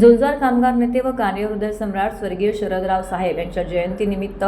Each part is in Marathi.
झुंजार कामगार नेते व कार्यहृदय सम्राट स्वर्गीय शरदराव साहेब यांच्या जयंतीनिमित्त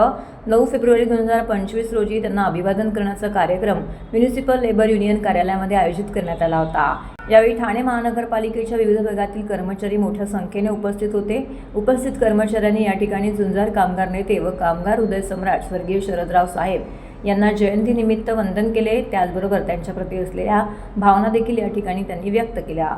नऊ फेब्रुवारी दोन हजार पंचवीस रोजी त्यांना अभिवादन करण्याचा कार्यक्रम म्युनिसिपल लेबर युनियन कार्यालयामध्ये आयोजित करण्यात आला होता. यावेळी ठाणे महानगरपालिकेच्या विविध भागातील कर्मचारी मोठ्या संख्येने उपस्थित होते. उपस्थित कर्मचाऱ्यांनी या ठिकाणी झुंजार कामगार नेते व कामगार हृदय सम्राट स्वर्गीय शरदराव साहेब यांना जयंतीनिमित्त वंदन केले. त्याचबरोबर त्यांच्याप्रती असलेल्या भावना देखील या ठिकाणी त्यांनी व्यक्त केल्या.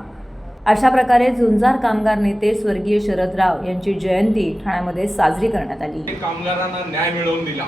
अशा प्रकारे झुंजार कामगार नेते स्वर्गीय शरदराव यांची जयंती ठाण्यामध्ये साजरी करण्यात आली. ते कामगारांना न्याय मिळवून दिला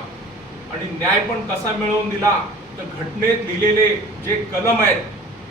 आणि न्याय पण कसा मिळवून दिला तर घटनेत लिहिलेले जे कलम आहेत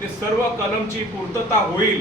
ते सर्व कलमची पूर्तता होईल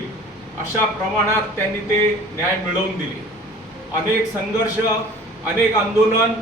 अशा प्रमाणात त्यांनी ते न्याय मिळवून दिले. अनेक संघर्ष अनेक आंदोलन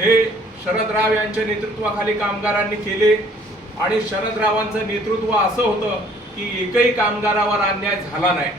हे शरदराव यांच्या नेतृत्वाखाली कामगारांनी केले आणि शरदरावांचं नेतृत्व असं होतं की एकही कामगारावर अन्याय झाला नाही.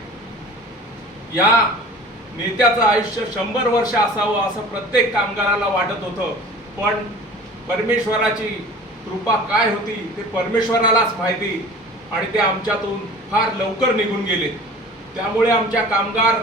या नेत्याचं आयुष्य शंभर वर्ष असावं असं प्रत्येक कामगाराला वाटत होतं. पण परमेश्वराची कृपा काय होती ते परमेश्वरालाच माहिती आणि ते आमच्यातून फार लवकर निघून गेले. त्यामुळे आमच्या कामगार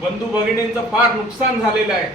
बंधू भगिनींचं फार नुकसान झालेलं आहे.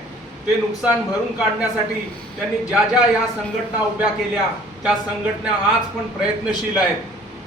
ते नुकसान भरून काढण्यासाठी त्यांनी ज्या ज्या या संघटना उभ्या केल्या त्या संघटना आज पण प्रयत्नशील आहेत.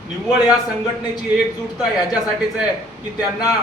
निव्वळ या संघटनेची एकजुटता ह्याच्यासाठीच आहे की त्यांना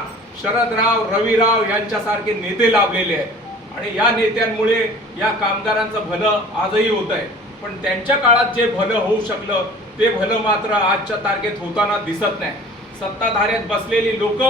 शरदराव रविराव यांच्यासारखे नेते लाभलेले आहेत. आणि या नेत्यांमुळे या कामगारांचं भलं आजही होत आहे. पण त्यांच्या काळात जे भलं होऊ शकलं ते भलं मात्र आजच्या तारखेत होताना दिसत नाही. सत्ताधाऱ्यात बसलेली लोक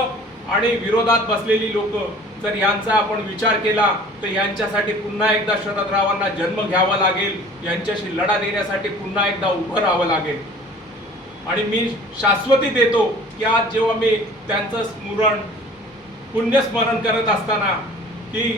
आणि विरोधात बसलेली लोक जर यांचा आपण विचार केला तर यांच्यासाठी पुन्हा एकदा शरदरावांना जन्म घ्यावा लागेल. यांच्याशी लढा देण्यासाठी पुन्हा एकदा उभं राहावं लागेल. आणि मी शाश्वती देतो की आज जेव्हा मी त्यांचं स्मरण पुण्यस्मरण करत असताना की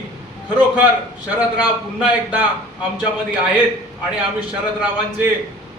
खरोखर शरदराव पुन्हा एकदा आमच्यामध्ये आहेत आणि आम्ही शरदरावांचे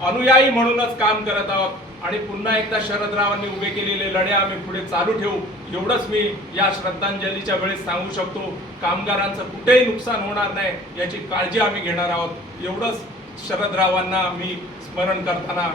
अनुयायी म्हणूनच काम करत आहोत आणि पुन्हा एकदा शरदरावांनी उभे केलेले लढे आम्ही पुढे चालू ठेवू. एवढंच मी या श्रद्धांजलीच्या वेळेस सांगू शकतो. कामगारांचं कुठेही नुकसान होणार नाही याची काळजी आम्ही घेणार आहोत. एवढंच शरदरावांना मी स्मरण करताना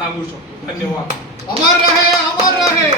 सांगू शकतो. धन्यवाद. अमर रहे अमर रहे.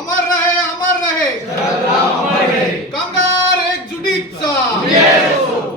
अमर रहे अमर रहे. कामगार एकजुटीचा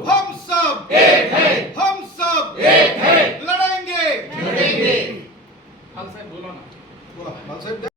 हम सब एक है हम सब एक है लड़ेंगे. लड़ेंगे बालसाहेब बोला ना. बोला बालसाहेब